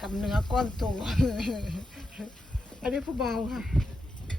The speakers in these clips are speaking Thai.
กับเนื้อก้อนโต อันนี้ผู้เบาค่ะ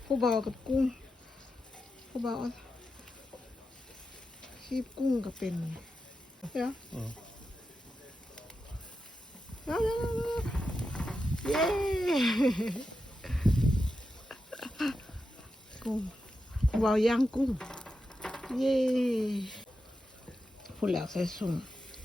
ผู้เบากับกุ้ง ผู้เบาคีบกุ้งกับเป็นเดี๋ยวเอาเร็วเย้กุ้งผู้เบาย่างกุ้ง เย้พูดแล้วใส่สุ่ม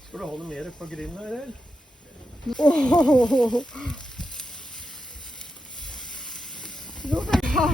Skal du ha noe mer på grillen eller? โอ้โหรู้ไหมพ่อ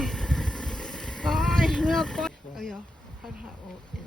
ตายเนื้อก้อนเอ้ยพัดหาโอเอ็น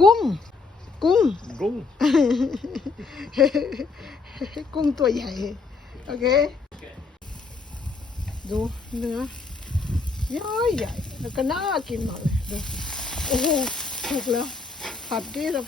กุ้ง กุ้ง Gong. กุ้งตัวใหญ่ โอเค ดูเนื้อย่อยใหญ่แล้วก็น่ากินมากเลยดูโอ้โหถูกแล้วผัดดีแล้ว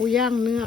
กูย่างเนื้อ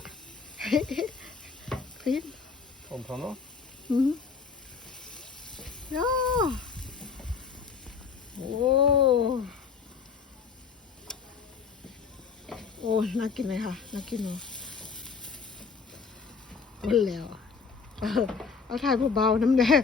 พริก Kom fra nå. อืมย่าโอ้โอ้น่ากินเลยค่ะน่ากินเนาะมันแล้วอะเออเอาถ่ายเบาๆน้ำแดง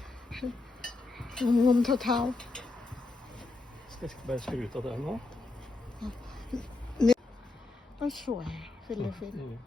งมงมๆเท้า Skal jeg bare skru ut av det nå? ๆ ก็สวยฟินเลยฟิน Mm.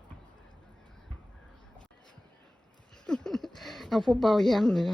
เอาพวกเบาย่างเนื้อ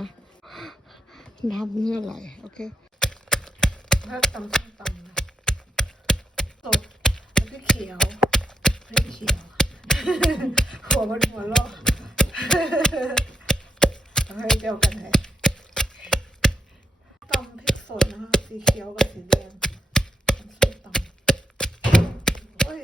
น้ำเนื้อไหลโอเคถ้าตำส้มตำนะสดแล้วก็เขียวพริกเขียวหัวมันหัวเราะเอาให้เดียวกันเลยตำพริกสดนะคะสีเขียวกับสีแดงตำส้มตำโอ้ย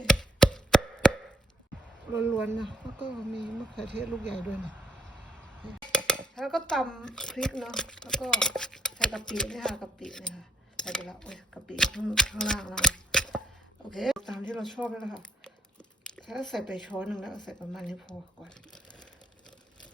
ล้วนๆนะแล้วก็มีมะเขือเทศลูกใหญ่ด้วยนะแล้วก็ตำพริกเนาะแล้วก็ใส่กะปิเนี่ยค่ะกะปิเนี่ยค่ะใส่ไปแล้วโอ้ยกะปิข้างข้างล่างแล้วโอเค ตามที่เราชอบแหละค่ะถ้าใส่ไปช้อนหนึ่งแล้วใส่ประมาณนี้พอก่อน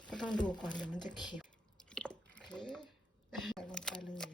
ก็ต้องดูก่อนเดี๋ยวมันจะเค็มโอเคใส่ลงไปเลย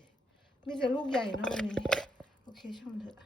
มีแต่ลูกใหญ่นะวันนี้ โอเคช่างเถอะ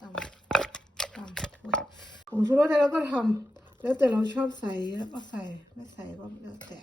ตำตำอุ๊ยผ งชูรสเนี่ยเราก็ทำแล้วแต่เราชอบใส่เยอะก็ใส่ไม่ใส่ก็แล้วแต่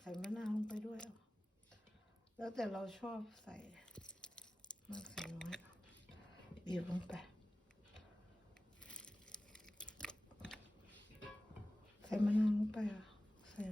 ใส่มะนาวลงไปด้วย แล้วแต่เราชอบใส่มากใส่น้อยบีบลงไปใส่มะนาวลงไปอะใส่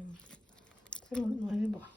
ใส่หมดน้อยเลยบอก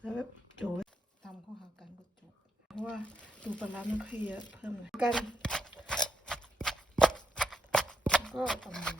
แล้วแบบโจยตำข้าหากันก็จบเพราะว่าดูปลาร้าไม่ค่อยเยอะเพิ่มเลยกัน ก็ประมาณ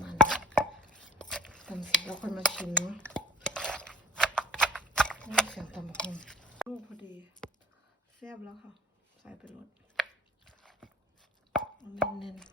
มันทำเสร็จแล้วค่อยมาชิมเนาะนี่เสียงตำบักหุ่งลูกพอดีแซ่บแล้วค่ะ ใส่ไปรสเน้นๆ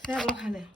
แซ่บแล้วค่ะเนี่ย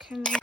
แค่นี้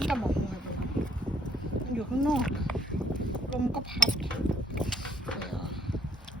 อืมอตำบักหุ่งไปแล้วมันอยู่ข้างนอกลมก็พัด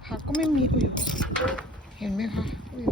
ผักก็ไม่มีอุ้ยเห็นไหมคะอุ้ย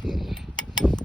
เห็น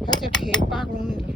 แล้วจะเทปากลงนี่เลย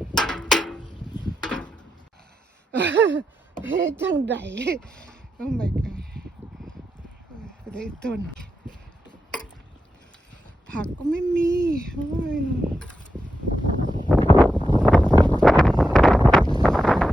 เฮ้จังไดโอ้ my god ได้ต้นผักก็ไม่มีโอ้ย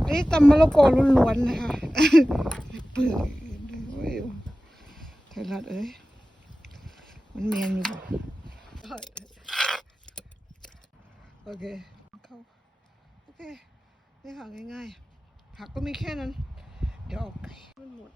อันนี้ตำมะละกอล้วนๆนะคะเปลือกโอ้ยไทยรัฐเอ้ยมันเมียนอยู่โอเคเข้าโอเคนี่ค่ะง่ายๆผักก็มีแค่นั้น เดี๋ยวเอาไก่มันหมด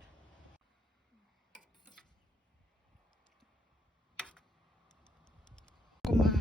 ก็มา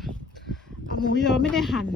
เอาหมูยอไม่ได้หั่น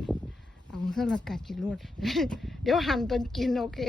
เอาสลัดกัดกินรวดเดี๋ยวหั่นตอนกินโอเค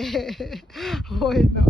โอ้ยเนาะ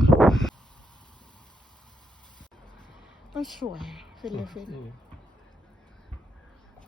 ก็สวยฟินเลยฟิน Mm.